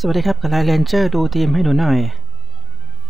สวัสดีครับกับไลเรนเจอร์ดูทีมให้ดูหน่อย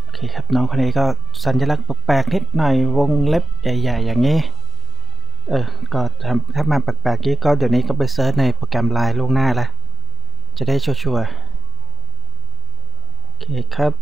โอเคครับ น้องคนนี้ก็สัญลักษณ์แปลกๆนิดหน่อยวงเล็บใหญ่ ๆ อย่างนี้ เออ ก็ถ้ามาแปลกๆนี้ก็เดี๋ยวนี้ก็ไปเซิร์ชในโปรแกรมไลน์ล่วงหน้าละจะได้ชัวร์ๆโอเคครับ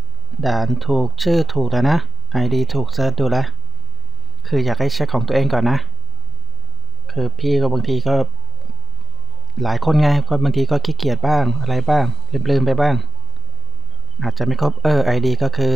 ด่านถูกชื่อถูกแล้วนะ ID ถูกเซิร์ชดูแล้วคืออยากให้เช็คของตัวเองก่อนนะ คือพี่ก็บางทีก็ หลายคนไงก็บางทีก็ขี้เกียจบ้างอะไรบ้างลืมๆไปบ้าง อาจจะไม่ครบเออ ID ก็คือ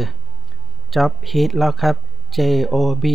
job hit แล้วครับ J O B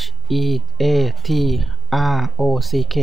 H E A T R O C K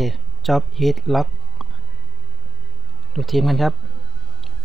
job hit lock ดูทีมกันครับ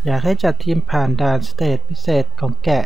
อยากให้จัดทีมผ่านด่านสเตจพิเศษของแกะ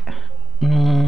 อืม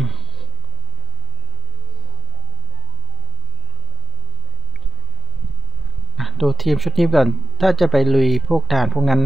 ดูทีมชุดนี้ก่อน ถ้าจะไปลุยพวกด่านพวกนั้น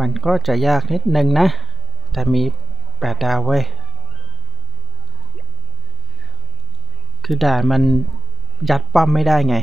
มันก็จะยากนิดนึงนะ แต่มีแปดดาวเว้ย คือด่านมันยัดป้อมไม่ได้ไง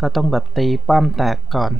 ก็ต้องแบบตีป้อมแตกก่อน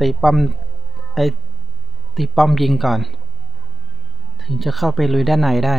ตีป้อมไอตีป้อมยิงก่อน ถึงจะเข้าไปลุยด้านในได้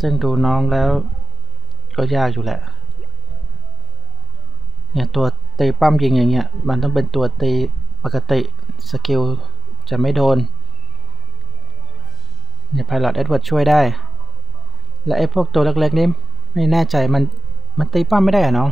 ซึ่งดูน้องแล้ว ก็ยากอยู่แหละ เนี่ยตัวตีปั้มยิงอย่างเงี้ย มันต้องเป็นตัวตีปกติสกิลจะไม่โดน เนี่ย Pilot Edward ช่วยได้ และไอ้พวกตัวเล็กๆนี่ไม่แน่ใจมันมันตีปั้มไม่ได้อะน้อง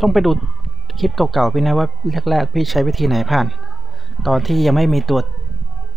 ต้องไปดูคลิปเก่าๆพี่นะว่าแรกๆพี่ใช้วิธีไหนผ่าน ตอนที่ยังไม่มีตัว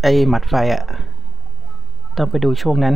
ไอ้หมัดไฟอะต้องไปดูช่วงนั้น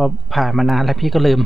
พอผ่านมานานแล้วพี่ก็ลืม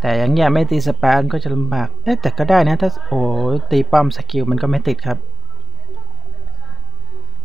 แต่อย่างเงี้ยไม่ตีสปานก็จะลำบาก เอ๊ะแต่ก็ได้นะถ้าโอ้ตีป้อมสกิลมันก็ไม่ติดครับ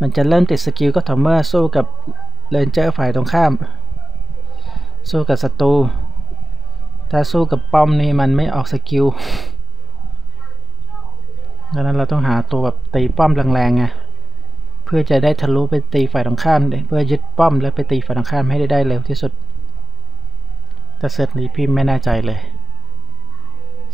มันจะเริ่มติดสกิลก็ต่อเมื่อสู้กับเลนเจอร์ฝ่ายตรงข้าม สู้กับศัตรู ถ้าสู้กับป้อมนี่มันไม่ออกสกิลดังนั้นเราต้องหาตัวแบบตีป้อมแรงๆไง พื่อจะได้ทะลุไปตีฝ่ายตรงข้าม เพื่อยึดป้อมแล้วไปตีฝ่ายตรงข้ามให้ได้ได้เร็วที่สุด แต่เซตนี้พี่ไม่แน่ใจเลย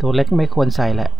ตัวเล็กไม่ควรใส่แหละ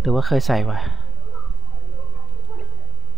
หรือว่าเคยใส่วะ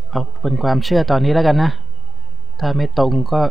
เอาเป็นความเชื่อตอนนี้แล้วกันนะ ถ้าไม่ตรงก็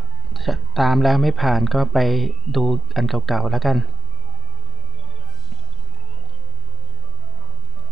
ตามแล้วไม่ผ่านก็ไปดูอันเก่าๆแล้วกัน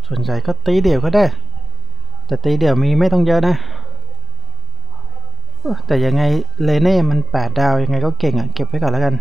ส่วนใหญ่ก็ตีเดี่ยวก็ได้ แต่ตีเดี่ยวมีไม่ต้องเยอะนะ แต่ยังไงเลเน่มันแปดดาวยังไงก็เก่งอะ เก็บไว้ก่อนแล้วกัน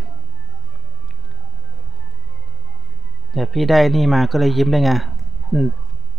เดี๋ยวพี่ได้นี่มาก็เลยยิ้มได้ไง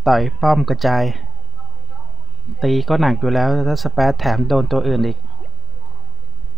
ต่อยป้อมกระจาย ตีก็หนักอยู่แล้วถ้าสเปซแถมโดนตัวอื่นอีก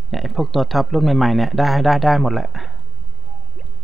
เนี่ยพวกตัวท็อปรุ่นใหม่ๆเนี่ยได้ได้ได้หมดแหละ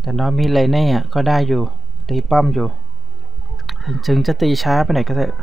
แต่น้องมีเลเน่ก็ได้อยู่ตีป้อมอยู่ ถึงจะตีช้าไปไหนก็เถอะ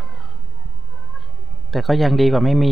แต่ก็ยังดีกว่าไม่มี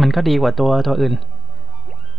มันก็ดีกว่าตัวตัวอื่น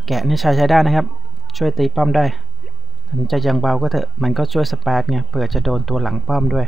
แกะนี่ใช้ใช้ได้นะครับ ช่วยตีป้อมได้ถึงจะยังเบาก็เถอะ มันก็ช่วยสปาร์ตไงเผื่อจะโดนตัวหลังป้อมด้วย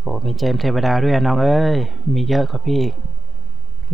โอ้มีเจมเทวดาด้วยน้องเอ้ย มีเยอะกว่าพี่อีก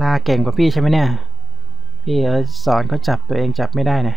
ลาเก่งกว่าพี่ใช่ไหมเนี่ย พี่เออสอนเขาจับตัวเองจับไม่ได้นะ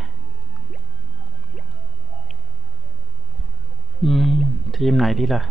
อืม ทีมไหนดีล่ะ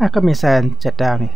อะก็มีแซนเจ็ดดาวนี่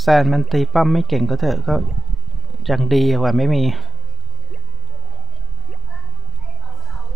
แซนมันตีปั้มไม่เก่งก็เถอะก็ยังดีกว่าไม่มี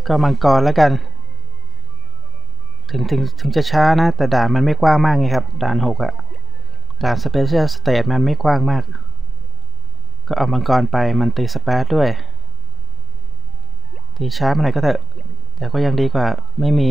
ก็มังกรแล้วกัน ถึงถึงถึงจะช้านะ แต่ด่านมันไม่กว้างมากไงครับ ด่านหกอะด่านสเปเชียลสเตทมันไม่กว้างมาก ก็เอามังกรไปมันตีสเปซด้วย ตีช้ามาหน่อยก็เถอะ แต่ก็ยังดีกว่าไม่มี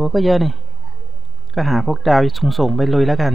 ตัวก็เยอะนี่ ก็หาพวกดาวสูงๆไปลุยแล้วกัน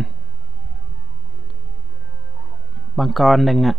บังกรหนึ่งอะ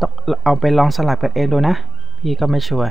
ต้องเอาไปลองสลับกันเองดูนะ พี่ก็ไม่ชัวร์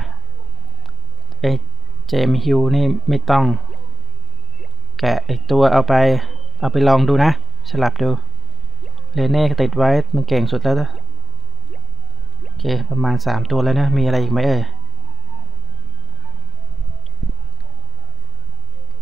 ไอเจมฮิวนี่ไม่ต้อง แกะไอตัวเอาไป เอาไปลองดูนะ สลับดูเลเน่ติดไว้มันเก่งสุดแล้วโอเค ประมาณ 3 ตัวแล้วนะ มีอะไรอีกไหมเอ่ย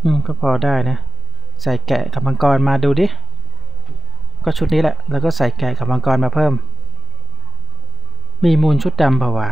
อืมก็พอได้นะ ใส่แกะกับมังกรมาดูดิ ก็ชุดนี้แหละ แล้วก็ใส่แกะกับมังกรมาเพิ่ม มีมูลชุดดำเปล่าวะ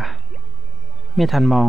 ไม่ทันมอง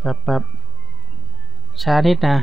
แป๊บป๊บช้านิดนะ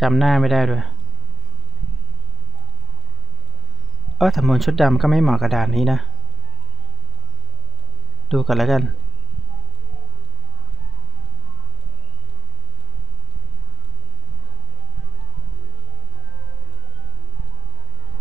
จำหน้าไม่ได้ด้วย เออแต่มูลชุดดำก็ไม่เหมาะกับด่านนี้นะ ดูกันแล้วกัน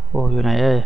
โอ้อยู่ไหนเอ่ย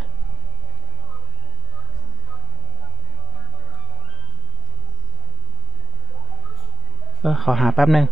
เออขอหาแป๊บหนึ่ง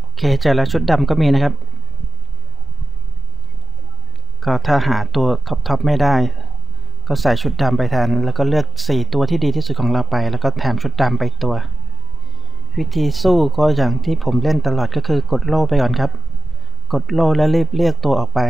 โอเคเจอแล้วชุดดำก็มีนะครับ ก็ถ้าหาตัวท็อปทอปไม่ได้ ก็ใส่ชุดดำไปแทน แล้วก็เลือก 4 ตัวที่ดีที่สุดของเราไป แล้วก็แถมชุดดำไปตัว วิธีสู้ก็อย่างที่ผมเล่นตลอดก็คือกดโล่ไปก่อนครับ กดโล่แล้วรีบเรียกตัวออกไป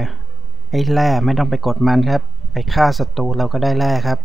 ไอ้แร่ไม่ต้องไปกดมันครับ ไปฆ่าศัตรูเราก็ได้แร่ครับ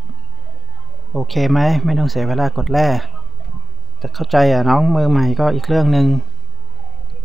โอเคไหมไม่ต้องเสียเวลากดแร่แต่เข้าใจอะน้องมือใหม่ก็อีกเรื่องหนึ่ง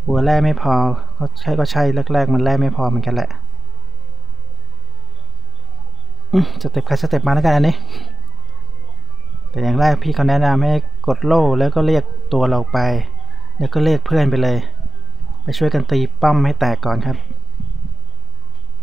หัวแร่ไม่พอก็ใช่ก็ใช่แรกๆมันแร่ไม่พอเหมือนกันแหละ สเต็ปใครสเต็ปมาแล้วกันอันนี้ แต่อย่างแรกพี่เขาแนะนำให้กดโล่แล้วก็เรียกตัวเราไป แล้วก็เรียกเพื่อนไปเลย ไปช่วยกันตีป้อมให้แตกก่อนครับ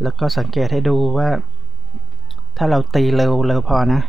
แล้วก็สังเกตให้ดูว่า ถ้าเราตีเร็วเร็วพอนะ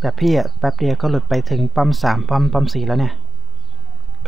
แบบพี่อะแป๊บเดียวก็หลุดไปถึงป้อมสามป้อมป้อมสี่แล้วเนี่ย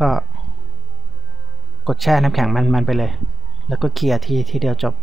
ก็กดแช่น้ำแข็งมันมันไปเลย แล้วก็เคลียร์ทีทีเดียวจบ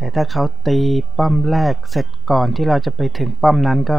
แต่ถ้าเขาตีป้อมแรกเสร็จก่อนที่เราจะไปถึงป้อมนั้นก็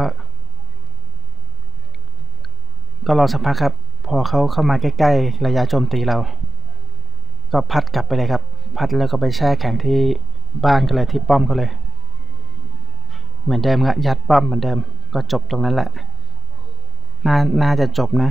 ก็รอสักพักครับ พอเขาเข้ามาใกล้ๆ ระยะโจมตีเรา ก็พัดกลับไปเลยครับ พัดแล้วก็ไปแช่แข็งที่บ้านก็เลยที่ป้อมเขาเลย เหมือนเดิมครับยัดป้อมเหมือนเดิม ก็จบตรงนั้นแหละ น่าน่าจะจบนะ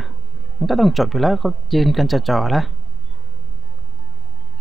มันก็ต้องจบอยู่แล้วก็ยืนกันจ่อๆแล้ว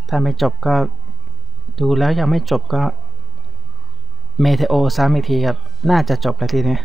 ถ้าไม่จบก็ดูแล้วยังไม่จบก็ เมเทโอซ้ำอีกทีครับ น่าจะจบแล้วทีนี้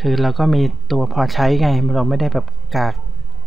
คือเราก็มีตัวพอใช้ไง เราไม่ได้แบบกาก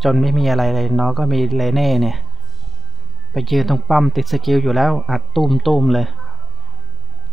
จนไม่มีอะไรเลยเนาะก็มีเลเน่เนี่ย ไปยืนตรงป้อมติดสกิลอยู่แล้วอัดตุ้มตุ้มเลย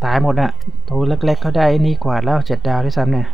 ตายหมดอะตัวเล็กๆเขาได้นี่กว่าแล้วเจ็ดดาวที่ซ้ำเนี่ย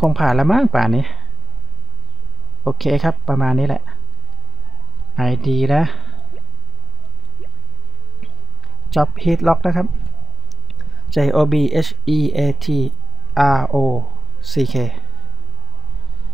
คงผ่านแล้วมั้งป่านนี้ โอเคครับประมาณนี้แหละ ID นะ Job Heat Lock นะครับ J O B H E A T R O C K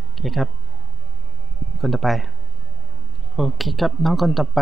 โอเคครับ คนต่อไป โอเคครับ น้องคนต่อไป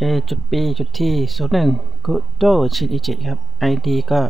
A จุด B จุดที่01กุโดชินอิจิครับ ID ก็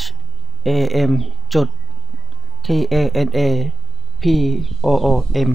H A M จุด T A N A P O O M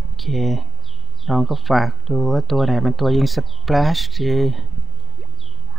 โอเค น้องก็ฝากดูว่าตัวไหนเป็นตัวยิงสเปลชดี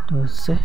ดูสิ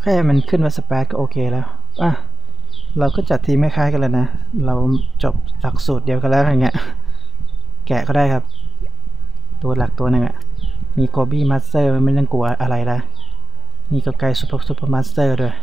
แค่มันขึ้นว่าสเปลชก็โอเคแล้วอะเราก็จัดทีมไม่คล้ายกันแล้วนะ เราจบหลักสูตรเดียวกันแล้วอย่างเงี้ย แกะก็ได้ครับ ตัวหลักตัวหนึ่งอะมีโกบี้มาสเตอร์ไม่ต้องกลัวอะไรละนี่ก็ไกลซูเปอร์ซูเปอร์มาสเตอร์ด้วย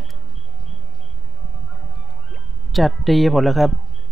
จัดดีหมดแล้วครับ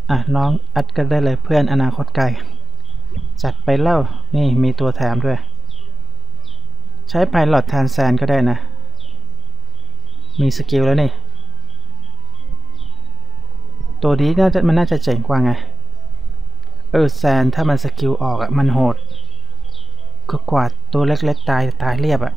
อะน้องอัดกันได้เลยเพื่อนอนาคตไกล จัดไปเล่า นี่มีตัวแถมด้วย ใช้ไพลอตแทนแซนก็ได้นะ มีสกิลแล้วนี่ ตัวนี้น่าจะมันน่าจะเจ๋งกว่าไง เออแซนถ้ามันสกิลออกอะมันโหดก็กว่าตัวเล็กๆตายตายเรียบอะ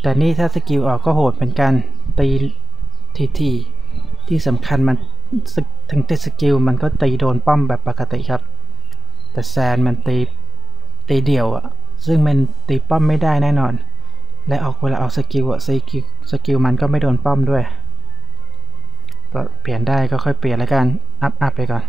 แต่นี่ถ้าสกิลออกก็โหดเป็นการตีทีทีที่สำคัญมันถึงติดสกิลมันก็ตีโดนป้อมแบบปกติครับ แต่แซนมันตีตีเดี่ยวอะ ซึ่งมันตีป้อมไม่ได้แน่นอน และออกเวลาออกสกิลสกิลสกิลมันก็ไม่โดนป้อมด้วยก็เปลี่ยนได้ก็ค่อยเปลี่ยนแล้วกัน อัพอัพไปก่อน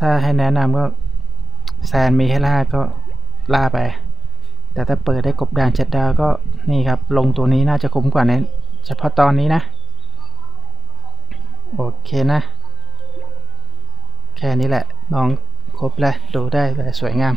ถ้าให้แนะนำก็แซนมีให้ล่าก็ล่าไป แต่ถ้าเปิดได้กบดานเจ็ดดาวก็นี่ครับ ลงตัวนี้น่าจะคุ้มกว่าในเฉพาะตอนนี้นะ โอเคนะ แค่นี้แหละ น้องครบแล้วดูได้แบบสวยงาม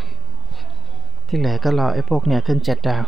ที่เหลือก็รอไอ้พวกเนี่ยขึ้นเจ็ดดาว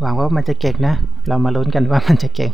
หวังว่ามันจะเก่งนะ เรามาลุ้นกันว่ามันจะเก่ง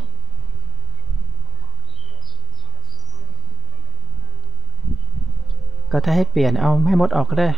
ก็ถ้าให้เปลี่ยนเอาแม่มดออกก็ได้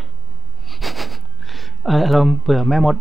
เออเราเบื่อแม่มด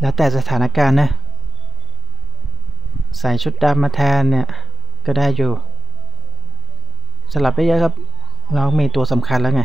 แล้วแต่สถานการณ์นะ ใส่ชุดดำมาแทนเนี่ย ก็ได้อยู่ สลับได้เยอะครับ เรามีตัวสำคัญแล้วไง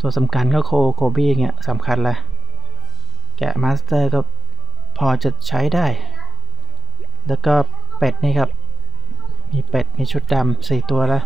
ตัวสำคัญก็โคโคบี้เงี้ยสำคัญแหละแกะมาสเตอร์ก็พอจะใช้ได้ แล้วก็เป็ดนี่ครับ มีเป็ด มีชุดดำสี่ตัวล้ว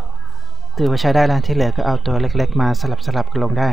ถือว่าใช้ได้แล้วที่เหลือก็เอาตัวเล็กๆ มาสลับสลับกันลงได้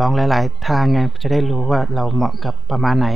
ลองหลายๆ ทางไงจะได้รู้ว่าเราเหมาะกับประมาณไหน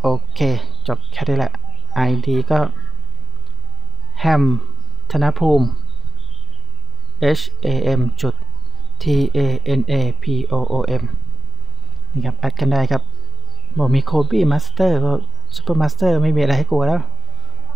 โอเค จบแค่นี้แหละ ID ก็แฮมธนภูมิ H A M จุด T A N A P O O M นี่ครับแอดกันได้ครับบอกมีโคบี้มาสเตอร์ก็ซูเปอร์มาสเตอร์ไม่มีอะไรให้กลัวแล้ว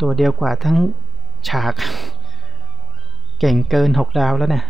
ตัวเดียวกว่าทั้งฉาก เก่งเกิน 6 ดาวแล้วเนี่ย